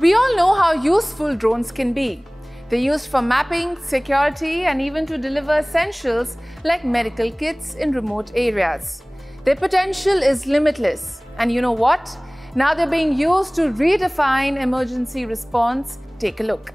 We all know how useful drones can be. They're used for mapping, security, and even to deliver essentials like medical kits in remote areas. Their potential is limitless. And you know what? Now they're being used to redefine emergency response. Take a look.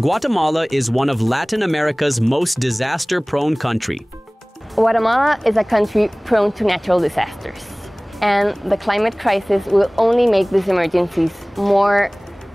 Guatemala is one of Latin America's most disaster-prone country. Guatemala is a country prone to natural disasters, and the climate crisis will only make these emergencies more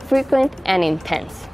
frequent and intense.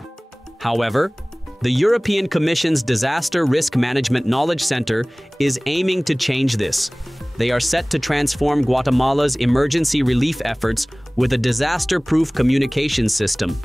However, the European Commission's Disaster Risk Management Knowledge Center is aiming to change this. They are set to transform Guatemala's emergency relief efforts with a disaster-proof communication system.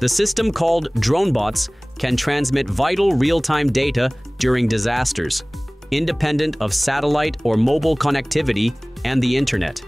The system called DroneBots can transmit vital real-time data during disasters, independent of satellite or mobile connectivity and the internet.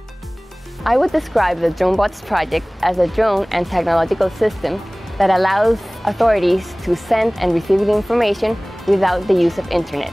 I would describe the DroneBots project as a drone and technological system that allows authorities to send and receive the information without the use of internet.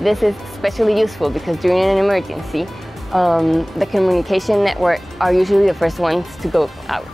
This is especially useful because during an emergency, um, the communication network are usually the first ones to go out.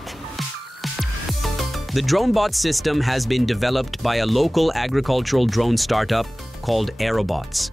The DroneBot system has been developed by a local agricultural drone startup called Aerobots.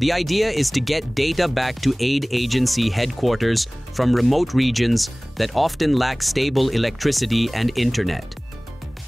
The idea is to get data back to aid agency headquarters from remote regions that often lack stable electricity and internet.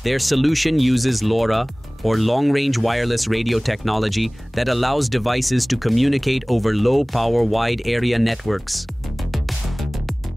Their solution uses LoRa, or long-range wireless radio technology that allows devices to communicate over low-power wide area networks.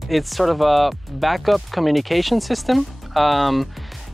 It's sort of a backup communication system. Um,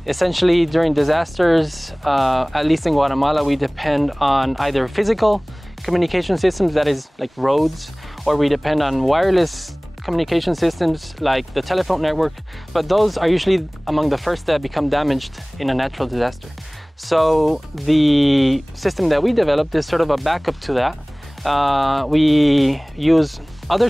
Essentially, during disasters, uh, at least in Guatemala, we depend on either physical communication systems, that is like roads, or we depend on wireless communication systems like the telephone network, but those are usually among the first that become damaged in a natural disaster. So the system that we developed is sort of a backup to that. Uh, we use other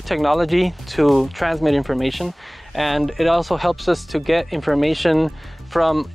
technology to transmit information and it also helps us to get information from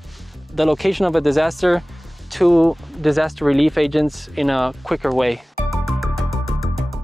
the location of a disaster to disaster relief agents in a quicker way.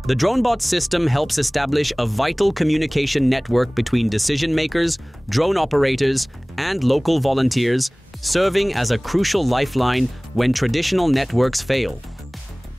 The DroneBot system helps establish a vital communication network between decision makers, drone operators, and local volunteers, serving as a crucial lifeline when traditional networks fail.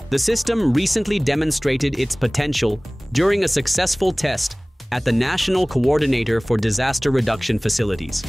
The system recently demonstrated its potential during a successful test at the National Coordinator for Disaster Reduction Facilities.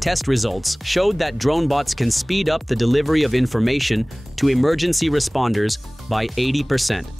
Test results showed that drone bots can speed up the delivery of information to emergency responders by 80%.